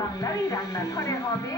বাংলার এই রান্নাঘরে হবে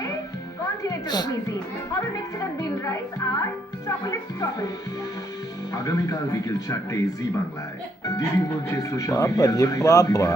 কন্টিনেন্টাল কুইজিন হবে মেক্সিকান বিন রাইস আর চকলেট স্ট্রবেরি আগামীকাল বিকেল চারটে জি বাংলায়। ডিবি মঞ্চে সোশ্যাল বাবা রে বাবা।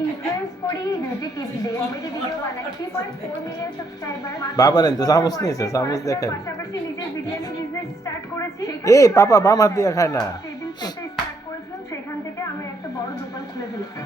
ইনফ্লুয়েন্স করি নিজে টিভিতে কমেডি ভিডিও বানাই 3.4 মিলিয়ন সাবস্ক্রাইবার বাবা রেন তো চামচ নিয়েছে চামচ দেখেন পাশাপাশি নিজের বিরিয়ানি বিজনেস স্টার্ট করেছি। এ পাপা বাম হাত দিয়ে খায় না। একটা বড় দোকান খুলে ফেলেছি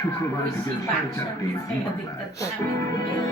শুক্রবার বিকেল সাড়ে চারটে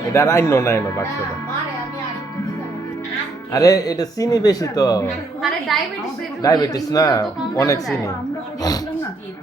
এটা আর আইন না এনো বাক্সটা আরে এটা চিনি বেশি তো। আরে ডায়াবেটিস ডায়াবেটিস না অনেক চিনি। আমরা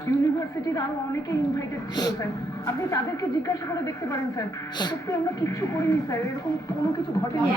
ইউনিভার্সিটির আরও অনেকে ইনভাইটেড ছিল স্যার আপনি তাদেরকে জিজ্ঞাসা করে দেখতে পারেন স্যার সত্যি আমরা কিচ্ছু করিনি স্যার এরকম কোনো কিছু ঘটেনি।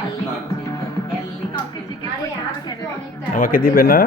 আমাকে দিবে না?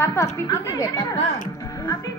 পাপা পিপি দিবে পাপা?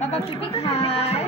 পাপা পিপি খায়।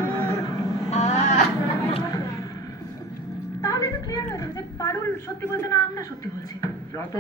তাহলে তো ক্লিয়ার হয়ে যাবে যে পারুল সত্যি বলছে না আমরা সত্যি বলছি? যত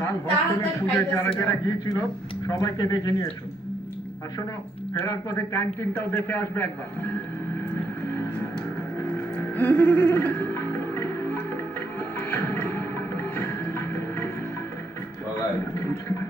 কাল হস্টেলে পুজোয় যারা যারা গিয়েছিল সবাইকে দেখে নিয়ে এসো। আর শোনো ফেরার পথে ক্যান্টিনটাও দেখে আসবে একবার।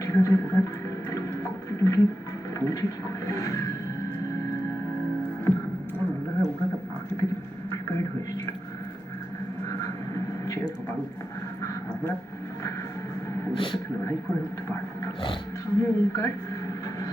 ঠিক আছে। তুমি পৌঁছে কি করে? আমার ওরা তো আগে থেকে প্রিপেয়ার্ড হয়ে এসেছিল। ছেড়ে আমরা করে উঠতে পারব না।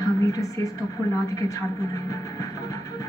আমি এটা শেষ তক্কর না থেকে ছাড়বো না।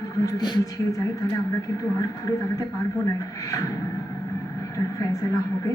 এখন যদি পিছিয়ে যাই, তাহলে আমরা কিন্তু আর ঘুরে দাঁড়াতে পারব না। এটার ফেসলা হবে,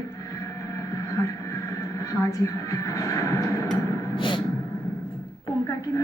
আর আজই হবে।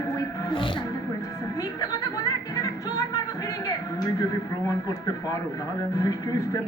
ওই পুরো প্ল্যানটা করেছে স্যার মিথ্যে কথা বলে এখানে চোর মারবো ফিরিঙ্গে তুমি যদি প্রমাণ করতে পারো তাহলে আমি নিশ্চয়ই স্টেপ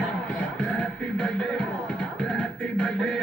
পাপা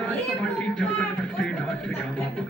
আমাকে কেউ বলবে আজকে জন্মদিনটা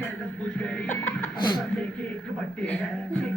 কার এরকম নাই এই যে এই যে আসছে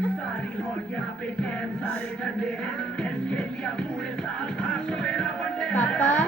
বাদাম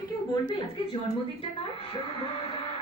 কি হজম হতো না? সংসার এবং চোখ রাখুন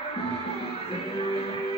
জি বাংলায়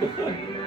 কিসমিস কিসমিস এই গল্পে না এই সাদারি বাদাম আশ্বিন মাসে মহালয়ার ভোরে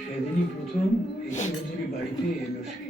সেদিনই প্রথম এই চৌধুরী বাড়িতে এলো সে।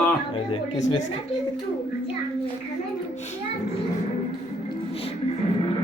আহ এই যে কিসমিস। কিন্তু যে আমি এখানে ঢুকে আছি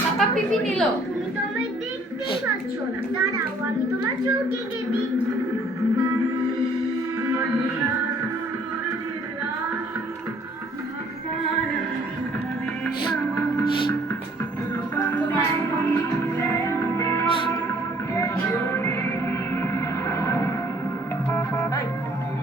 পাপা পিপি নিল। দেখতেই না দাঁড়াও আমি তোমার চৌকি গিয়ে দিই?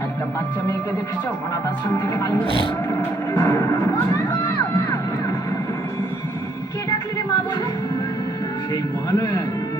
একটা বাচ্চা মেয়েকে দেখেছ? অনাথ আশ্রম থেকে পালিয়ে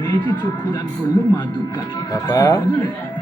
মেয়েটি চক্ষুদান করল মা দুর্গাকে। বাবা।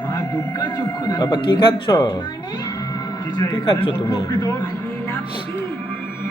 মা দুর্গা চক্ষুদান বাবা কি খাচ্ছ? কি খাচ্ছ তুমি?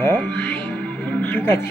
হ্যাঁ? কি খাচ্ছ?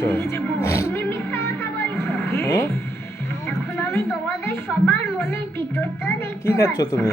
দেখতে কি খাচ্ছ তুমি?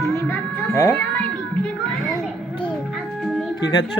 তুমি হ্যাঁ? কি খাচ্ছ?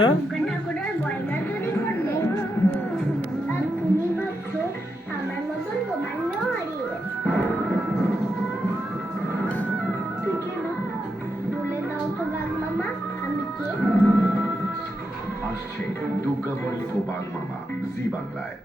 ও বাঘ মামা জি বাংলায়।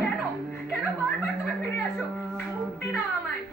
কেন? কেন বারবার তুমি ফিরে আসো? মুক্তি দাও আমায়।